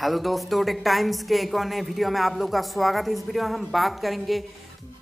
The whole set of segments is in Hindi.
हेलो दोस्तों, टेक टाइम्स के एक और नए वीडियो में आप लोग का स्वागत है। इस वीडियो में हम बात करेंगे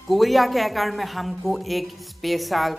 कोरिया के अकाउंट में हमको एक स्पेशल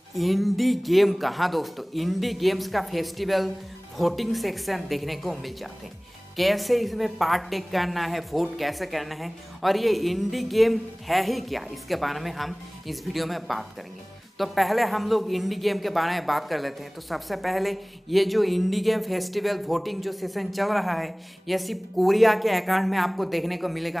इंडी गेम का। हाँ दोस्तों इंडी गेम्स का फेस्टिवल वोटिंग सेक्शन देखने को मिल जाते हैं। कैसे इसमें पार्ट टेक करना है वोट कैसे करना है और ये इंडी गेम है ही क्या, इसके बारे में हम इस वीडियो में बात करेंगे। तो पहले हम लोग इंडी गेम के बारे में बात कर लेते हैं। तो सबसे पहले ये जो इंडी गेम फेस्टिवल वोटिंग जो सेशन चल रहा है, ये सिर्फ़ कोरिया के अकाउंट में आपको देखने को मिलेगा।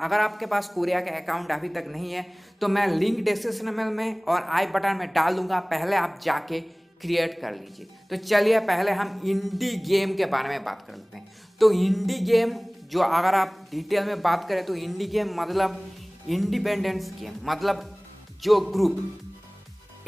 अगर आपके पास कोरिया के अकाउंट अभी तक नहीं है तो मैं लिंक डिस्क्रिप्शन में और आई बटन में डाल दूँगा। पहले आप जाके क्रिएट कर लीजिए। तो चलिए पहले हम इंडी गेम के बारे में बात कर लेते हैं। तो इंडी गेम जो अगर आप डिटेल में बात करें तो इंडी गेम मतलब इंडिपेंडेंस गेम मतलब जो ग्रुप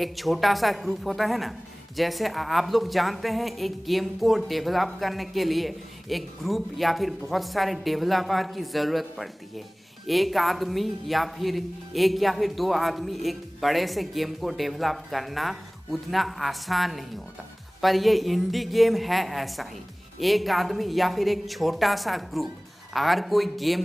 एक छोटा सा ग्रुप होता है ना, जैसे आप लोग जानते हैं एक गेम को डेवलप करने के लिए एक ग्रुप या फिर बहुत सारे डेवलपर की ज़रूरत पड़ती है। एक आदमी या फिर एक या फिर दो आदमी एक बड़े से गेम को डेवलप करना उतना आसान नहीं होता। पर ये इंडी गेम है ऐसा ही। एक आदमी या फिर एक छोटा सा ग्रुप अगर कोई गेम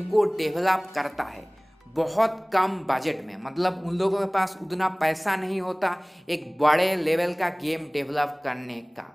को डेवलप करता है। बहुत कम बजट में। मतलब उन लोगों के पास उतना पैसा नहीं होता एक बड़े लेवल का गेम डेवलप करने का।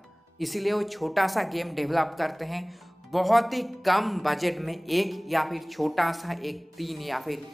इसीलिए वो छोटा सा गेम डेवलप करते हैं। बहुत ही कम बजट में एक या फिर छोटा सा एक तीन या फिर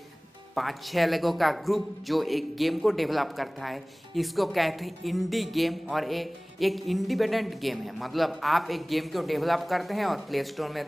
पाँच छः लोगों का ग्रुप जो एक गेम को डेवलप करता है इसको कहते हैं इंडी गेम और ए, एक इंडिपेंडेंट गेम है। मतलब आप एक गेम को डेवलप करते हैं और प्ले स्टोर में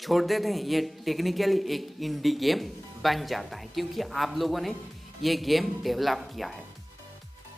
छोड़ देते हैं। ये टेक्निकली एक इंडी गेम बन जाता है, क्योंकि आप लोगों ने ये गेम डेवलप किया है।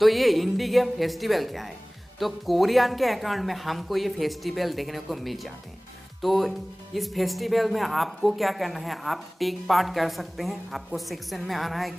तो ये इंडी गेम फेस्टिवल क्या है? तो कोरियन के अकाउंट में हमको ये फेस्टिवल देखने को मिल जाते हैं। तो इस फेस्टिवल में आपको क्या करना है, आप टेक पार्ट कर सकते हैं। आपको सेक्शन में आना है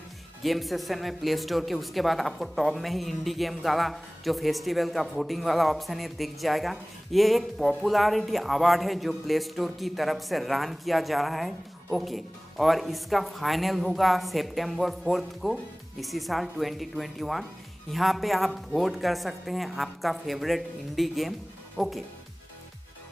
गेम सेक्शन में प्ले स्टोर के, उसके बाद आपको टॉप में ही इंडी गेम वाला, जो फेस्टिवल का वोटिंग वाला ऑप्शन है, दिख जाएगा। ये एक पॉपुलैरिटी अवार्ड है, जो प्ले स्टोर की तरफ़ से रन किया जा रहा है। ओके और इसका फाइनल होगा सितंबर फोर्थ को इसी साल 2021 यहाँ पे आप वोट कर सकते हैं आपका फेवरेट इंडी गेम ओके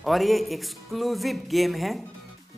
और ये एक्सक्लूसिव गेम है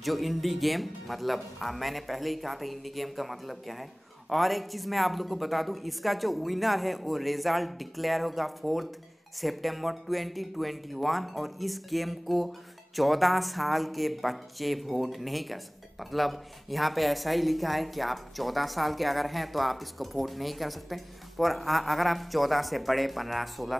जो इंडी गेम मतलब आ, मैंने पहले ही कहा था इंडी गेम का मतलब क्या है? और एक चीज़ मैं आप लोग को बता दूँ इसका जो विनर है वो रिज़ल्ट डिक्लेयर होगा फोर्थ सितंबर 2021 और इस गेम को 14 साल के बच्चे वोट नहीं कर सकते। मतलब यहाँ पे ऐसा ही लिखा है कि आप चौदह साल के अगर हैं तो आप इसको वोट नहीं कर सकते। और अगर आप चौदह से बड़े, पंद्रह, सोलह,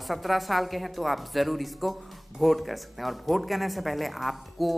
सत्रह साल के हैं तो आप ज़रूर इसको वोट कर सकते हैं। और वोट करने से पहले आपको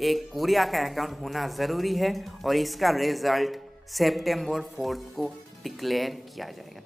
एक कोरिया का अकाउंट होना ज़रूरी है और इसका रिज़ल्ट सेप्टेम्बर फोर्थ को डिक्लेयर किया जाएगा।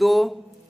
तो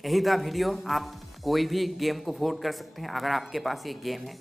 यही था वीडियो। आप कोई भी गेम को वोट कर सकते हैं। अगर आपके पास ये गेम है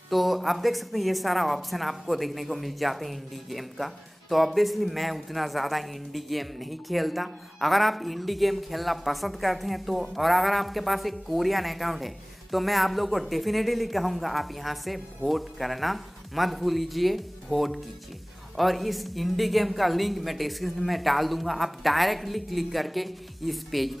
तो आप देख सकते हैं, ये सारा ऑप्शन आपको देखने को मिल जाते हैं इंडी गेम का। तो ऑब्वियसली मैं उतना ज़्यादा इंडी गेम नहीं खेलता। अगर आप इंडी गेम खेलना पसंद करते हैं तो और अगर आपके पास एक कोरियन अकाउंट है तो मैं आप लोगों को डेफिनेटली कहूँगा, आप यहाँ से वोट करना मत भूलिए वोट कीजिए। और इस इंडी गेम का लिंक मैं डिस्क्रिप्शन में डाल दूँगा, आप डायरेक्टली क्लिक करके इस पेज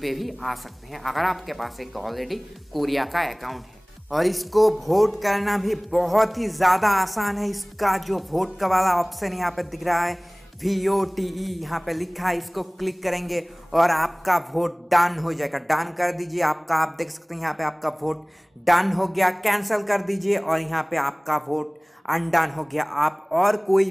पे भी आ सकते हैं, अगर आपके पास एक ऑलरेडी कोरिया का अकाउंट है। और इसको वोट करना भी बहुत ही ज़्यादा आसान है। इसका जो वोट का वाला ऑप्शन यहाँ पर दिख रहा है वी ओ टी ई यहाँ पर लिखा है। इसको क्लिक करेंगे और आपका वोट डन हो जाएगा। डन कर दीजिए। आपका, आप देख सकते हैं यहाँ पे आपका वोट डन हो गया। कैंसिल कर दीजिए और यहाँ पे आपका वोट अनडन हो गया। आप और कोई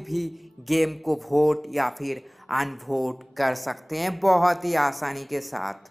भी गेम को वोट या फिर अनवोट कर सकते हैं। बहुत ही आसानी के साथ।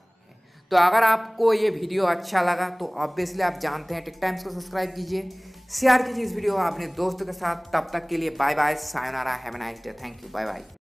तो अगर आपको ये वीडियो अच्छा लगा तो ऑब्वियसली आप जानते हैं टिक टाइम्स को सब्सक्राइब कीजिए शेयर कीजिए इस वीडियो अपने दोस्तों के साथ। तब तक के लिए bye bye sayonara have nice day thank you bye bye